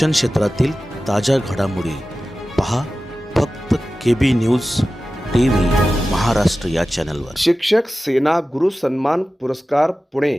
शिक्षण क्षेत्रातील ताज्या घडामोडी पहा फक्त K B news T V Maharashtra या चॅनलवर. शिक्षक सेना गुरु सन्मान पुरस्कार पुणे.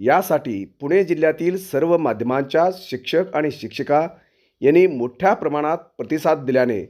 यासाठी पुणे जिल्ह्यातील सर्व माध्यमांच्या शिक्षक आणि शिक्षिका यांनी मोठ्या प्रमाणात प्रतिसाद दिल्याने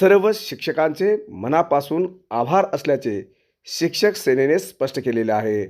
सर्व शिक्षकांचे मनापासून आभार असल्याचे शिक्षक सेनेने स्पष्ट केलेले आहे.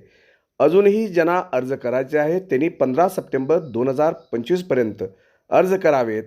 अजूनही ज्यांना अर्ज करायचे आहे त्यांनी पंधरा सप्टेंबर दोन हजार पंचवीसपर्यंत अर्ज करावेत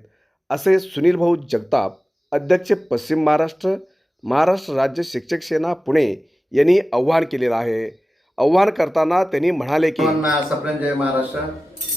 असे सुनील भाऊ जगताप अध्यक्ष पश्चिम महाराष्ट्र महाराष्ट्र राज्य शिक्षक सेना पुणे यांनी आव्हान केलेलं आहे. आव्हान करताना त्यांनी म्हणाले की सर्वांना सप्रेम जय महाराष्ट्र.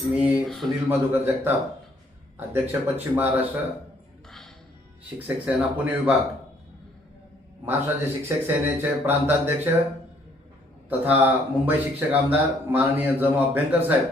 मी सुनील मधुकर जगताप अध्यक्ष पश्चिम महाराष्ट्र शिक्षक सेना पुणे विभाग महाराष्ट्राचे शिक्षक सेनेचे प्रांताध्यक्ष तथा मुंबई शिक्षक आमदार माननीय जम अभ्यंकर साहेब.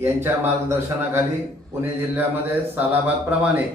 यांच्या मार्गदर्शनाखाली पुणे जिल्ह्यामध्ये सालाबादप्रमाणे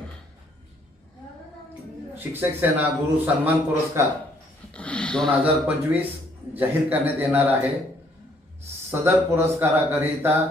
शिक्षक सेना गुरु सन्मान पुरस्कार दोन हजार पंचवीस जाहीर करण्यात येणार आहे. सदर पुरस्काराकरिता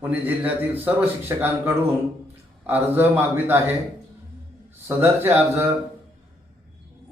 पुणे जिल्ह्यातील सर्व शिक्षकांकडून अर्ज मागवित आहे. सदरचे अर्ज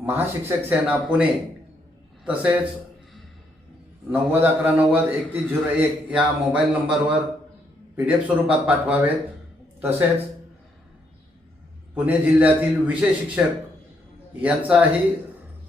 महाशिक्षक सेना पुणे तसेच नव्वद अकरा नव्वद एकतीस झिरो एक या मोबाईल नंबरवर पी डी एफ स्वरूपात पाठवावेत. तसेच पुणे जिल्ह्यातील विषय शिक्षक यांचाही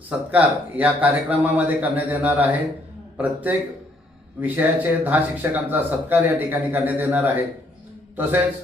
सत्कार या कार्यक्रमामध्ये करण्यात येणार आहे. प्रत्येक विषयाचे दहा शिक्षकांचा सत्कार या ठिकाणी करण्यात येणार आहे. तसेच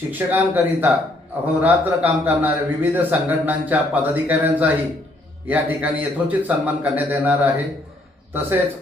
शिक्षकांकरिता अहोरात्र काम करणाऱ्या विविध संघटनांच्या पदाधिकाऱ्यांचाही या ठिकाणी यथोचित सन्मान करण्यात येणार आहे. तसेच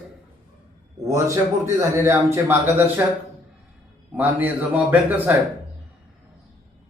वर्षपूर्ती झालेले आमचे मार्गदर्शक माननीय जमा अभ्यंकर साहेब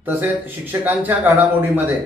तसेच शिक्षकांच्या घडामोडीमध्ये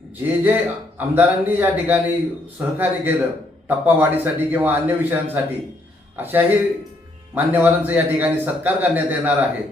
जे जे आमदारांनी या ठिकाणी सहकार्य केलं टप्पावाढीसाठी किंवा अन्य विषयांसाठी अशाही मान्यवरांचा या ठिकाणी सत्कार करण्यात येणार आहे.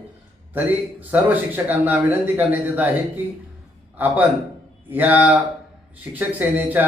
तरी सर्व शिक्षकांना विनंती करण्यात येत आहे की आपण या शिक्षक सेनेच्या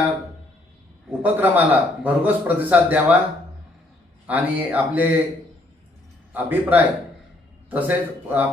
उपक्रमाला भरघोस प्रतिसाद द्यावा आणि आपले अभिप्राय तसेच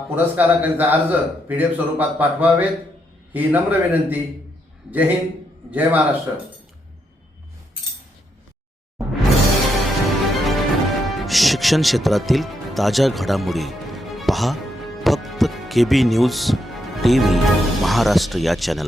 पुरस्काराकरिता अर्ज पी डी एफ स्वरूपात पाठवावेत. ही नम्र विनंती. जय हिंद जय महाराष्ट्र. शिक्षण क्षेत्रातील ताज्या घडामोडी पहा फक्त K B news T V Maharashtra या चॅनल